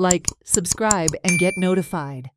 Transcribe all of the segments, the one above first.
Like, subscribe, and get notified.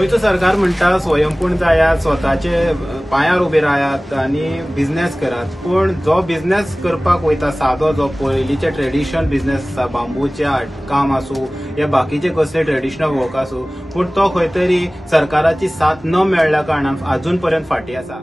गोंयचो सरकार म्हणटा स्वयंपूर्ण जायात स्वताचे पांयार उबे रायात आनी बिझनेस करात. पूण जो बिझनेस करपाक वयता सादो जो पयलींचे ट्रेडिशनल बिझनेस आसा बांबूचे काम आसूं या बाकीचे कसले ट्रेडिशनल वर्क आसूं पूण तो खंय तरी सरकाराची साथ न मेळ्ळ्या कारणान अजून पर्यंत फाटीं आसा.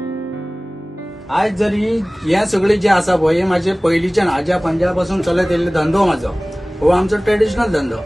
आज जरी हे सगळे जे आसा पळय हे माझे पयलींच्यान आज्या पंजा पासून चलत येयल्ले धंदो म्हाजो हो आमचो ट्रेडिशनल धंदो.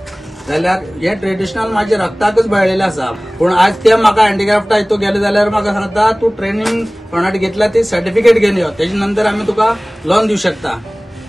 जाल्यार हे ट्रेडिशनल माझे रक्ताकच बळलेले आसा पूण आज ते म्हाका हँडिक्राफ्टा हितू गेले जाल्यार म्हाका सांगता तूं ट्रेनिंग कोणाट घेतला ती सर्टिफिकेट घेवन यो. तेजे नंतर आमी तुका लोन दिवं शकता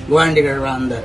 गोवा हँडिक्राफ्टा अंदर.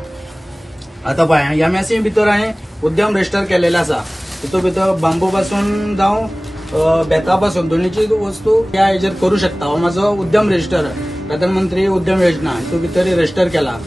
आतां पळय एम एस सी भितर हांवें उद्यम रजिस्टर केलेले आसा तितू भितर बांबू पासून जावं बेता पासून दोनीची वस्तू ह्या हेजेर करू शकता. हो माझो उद्यम रजिस्टर प्रधानमंत्री उद्यम योजना हितू भितर रजिस्टर केला.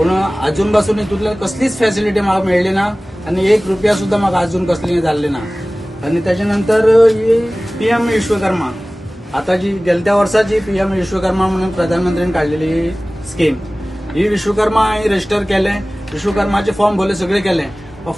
पूण अजून पासून हितूंतल्यान कसलीच फॅसिलिटी म्हाका मेळ्ळी ना? आनी एक रुपया सुद्धा म्हाका अजून कसली जाल्ली ना? आनी तेच्या नंतर ही पी एम विश्वकर्मा. आता जी गेल्या वर्साची पी एम विश्वकर्मा म्हणून प्रधानमंत्र्यांनी काढलेली स्कीम ही विश्वकर्मा हांवें रजिस्टर केलें. विश्वकर्माचे फॉर्म भरले सगळे केले.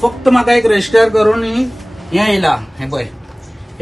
फक्त म्हाका एक रजिस्टर करून हें येयलां हें पळय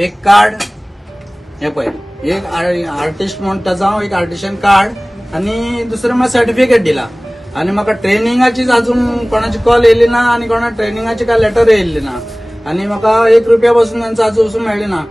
एक कार्ड हे पळय एक आर्टिस्ट म्हणटा जावं एक आर्टिशन कार्ड आणि दुसरं म्हळ्यार सर्टिफिकेट दिला. आणि म्हाका ट्रेनिंगाचीच अजून कोणाची कॉल येयली ना आणि कोणा ट्रेनिंगाची काय लेटर येयल्ली ना. आणि म्हाका एक रुपया पासून त्यांचं आजू वचून मेळ्ळी ना.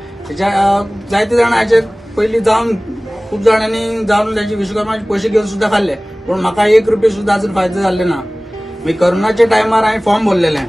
जायते जाणां हाचे पयलीं जावन खूप जाणांनी जावन त्याचे विश्वकर्माचे पयशे घेवन सुद्धा खाल्ले. पूण म्हाका एक रुपया सुद्धा अजून फायदो जाल्ले ना. मी करोनाच्या टायमार हांवें फॉर्म भरलेले.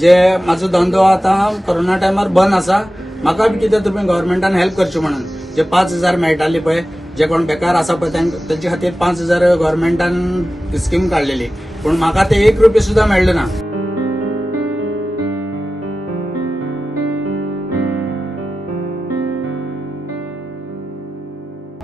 जे म्हाजो धंदो आतां करोना टायमार बंद आसा म्हाका बी कितें तुमी गव्हर्मेंटान हेल्प करचे म्हणून. जे पांच हजार मेळटाले पळय. जे कोण बेकार आसा पळय तांक- तांचे खातीर पांच हजार गव्हर्मेंटान स्कीम काडलेली पूण म्हाका ते एक रुपया सुद्धा मेळ्ळो ना.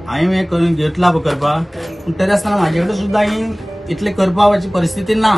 हांवें हें करून घेतला पळय करपाक पूण तरी आसतना म्हाजे कडेन सुद्दां ही इतले करपाची परिस्थिती ना.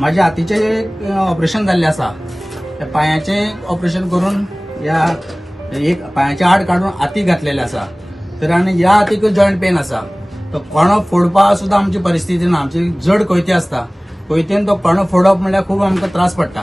म्हाज्या हातीचे ऑपरेशन जाल्लें आसा त्या ऑपरेशन करून या एक पांयाचे आड काडून हाती घातलेले आसा तर आनी ह्या हातीकूय जॉयंट पेन आसा. तो कोणो फोडपा सुद्दां आमची परिस्थिती ना. आमची जड कोयते आसता. कोयतेन तो कोणो फोडप म्हळ्यार खूब आमकां त्रास पडटा.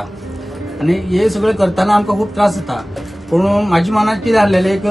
आनी हे सगळें करतना आमकां खूब त्रास जाता. पूण म्हाज्या मनात कितें जाल्लेलें एक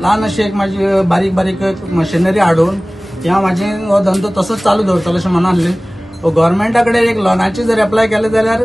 ल्हान अशें एक म्हाजी बारीक बारीक मशिनरी हाडून किंवा म्हाजे हो धंदो तसोच चालू दवरतलो अशें मनांत आसलें. हो गव्हर्मेंटा कडेन एक लॉनाचे जर एप्लाय केलें जाल्यार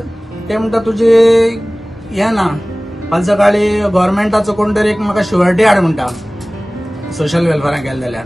ते म्हणटा तुजे हें ना. फाल्यां सकाळी गव्हर्मेंटाचो कोण तरी एक म्हाका शुअरिटी हाड म्हणटा. सोशल वेलफेराक गेले जाल्यार.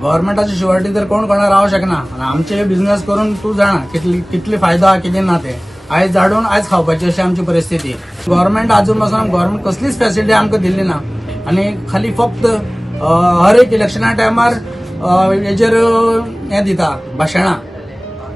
गव्हर्मेंटाची शुअरिटी तर कोण कोणा रावंक शकना आनी आमचे बिझनेस करून तूं जाणा कितली कितली फायदो हा कितें ना ते. आयज झाडून आयज खावपाची अशी आमची परिस्थिती. गव्हर्मेंट अजून पासून गव्हर्मेंट कसलीच फॅसिलिटी आमकां दिल्ली ना. आनी खाली फक्त हर एक इलेक्शना टायमार हेजेर हें दिता भाशणां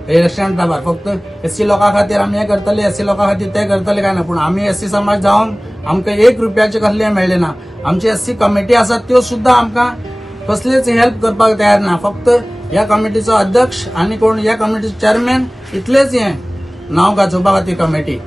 इलेक्शन टायमार फक्त एस सी लोकां खातीर आमी हें करतले एस सी लोकां खातीर ते करतले काय ना पूण आमी एस सी समाज जावन आमकां एक रुपयाचे कसले मेळ्ळे ना. आमची एस सी कमिटी आसात त्यो सुद्दां आमकां कसलेच हेल्प करपाक तयार ना. फक्त ह्या कमिटीचो अध्यक्ष आनी कोण ह्या कमिटीचो चेअरमॅन इतलेच हें नांव गाजोवपा खातीर कमिटी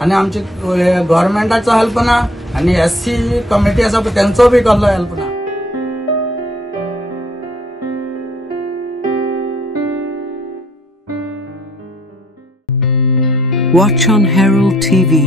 आनी आमची गव्हर्मेंटाचो हेल्प ना आनी एस सी कमिटी आसा पळय तेंचो बी कसलो हेल्प ना Watch on Herald TV